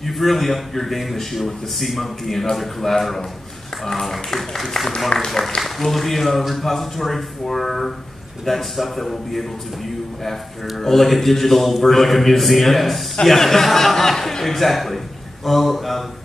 you've really upped your game this year with the Sea Monkey and other collateral. Uh, it, it's been wonderful. Will there be a repository for that stuff that we'll be able to view after? Oh, like a digital version? Like a museum? Yes. Yeah. exactly. Well, um,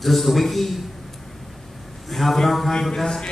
does the wiki have an archive of that?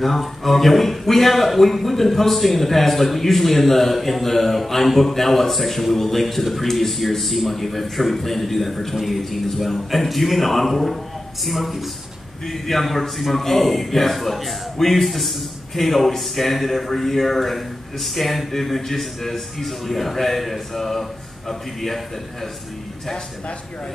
Scanning it. No? Oh, Yeah, we, we have, we, we've been posting in the past, like, usually in the, in the I'm booked now what section, we will link to the previous year's Sea Monkey, but I'm sure we plan to do that for 2018 as well. And do you mean the onboard sea monkeys? The, the onboard Sea Monkey Oh, yes. pamphlets. Yeah. We used to, s- Kate always scanned it every year, and the scanned image isn't as easily Yeah. read as a, a PDF that has the text Last, in it. last year I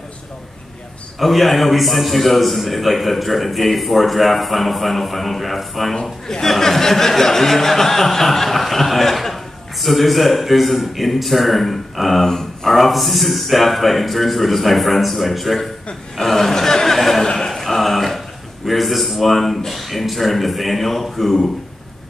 posted all the PDFs. Oh yeah, I know. We sent you those in, in, like the dra- day four draft, final, final, final draft, final. Um, yeah, we, I- so there's a there's an intern. Um, our office is staffed by interns who are just my friends who I trick. Um, and uh, there's this one intern, Nathaniel, who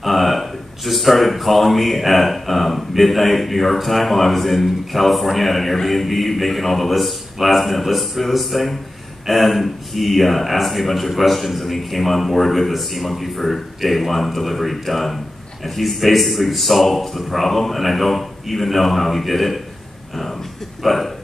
uh, just started calling me at um, midnight New York time while I was in California at an Airbnb making all the list last minute lists for this thing. And he uh, asked me a bunch of questions, and he came on board with the Sea Monkey for day one delivery done. And he's basically solved the problem, and I don't even know how he did it. Um, but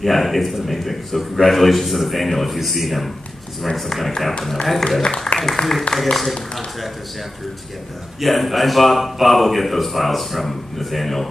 yeah, it's been amazing. So congratulations to Nathaniel if you see him. He's wearing some kind of cap and I. I, could- I guess they can contact us after to get that. Yeah, and and Bob, Bob will get those files from Nathaniel